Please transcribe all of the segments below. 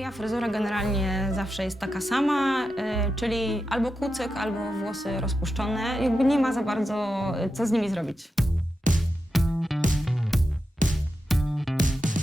Moja fryzura generalnie zawsze jest taka sama, y, czyli albo kucyk, albo włosy rozpuszczone. Jakby nie ma za bardzo y, co z nimi zrobić.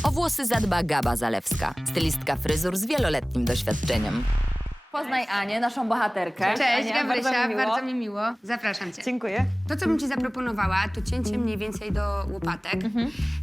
O włosy zadba Gaba Zalewska, stylistka fryzur z wieloletnim doświadczeniem. Poznaj Anię, naszą bohaterkę. Cześć, Ania, Gabrysia, bardzo mi miło. bardzo mi miło. Zapraszam cię. Dziękuję. To, co bym ci zaproponowała, to cięcie mniej więcej do łopatek.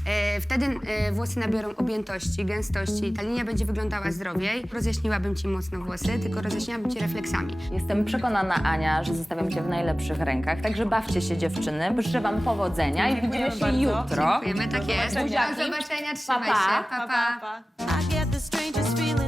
E, wtedy e, włosy nabiorą objętości, gęstości, ta linia będzie wyglądała zdrowiej. Rozjaśniłabym ci mocno włosy, tylko rozjaśniłabym ci refleksami. Jestem przekonana, Ania, że zostawiam cię w najlepszych rękach, także bawcie się dziewczyny, życzę wam powodzenia i widzimy się bardzo. jutro. Dziękujemy, tak jest. Do zobaczenia, trzymaj Pa, pa. się. Pa, pa. I get the strangest feeling,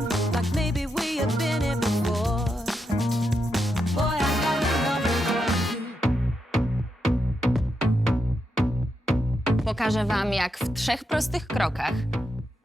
Pokażę wam, jak w trzech prostych krokach,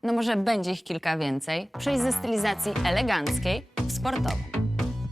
no może będzie ich kilka więcej, przejść ze stylizacji eleganckiej w sportową.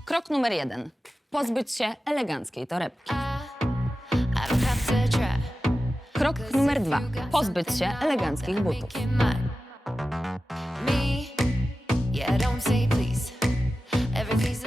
Krok numer jeden. Pozbyć się eleganckiej torebki. Krok numer dwa. Pozbyć się eleganckich butów.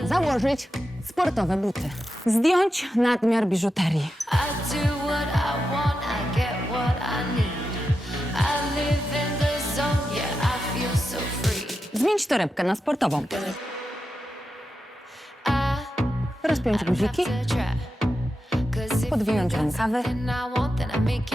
Założyć sportowe buty. Zdjąć nadmiar biżuterii. Zmienić torebkę na sportową. Rozpiąć guziki. Podwinąć rękawy.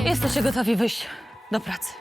Jesteście gotowi wyjść do pracy.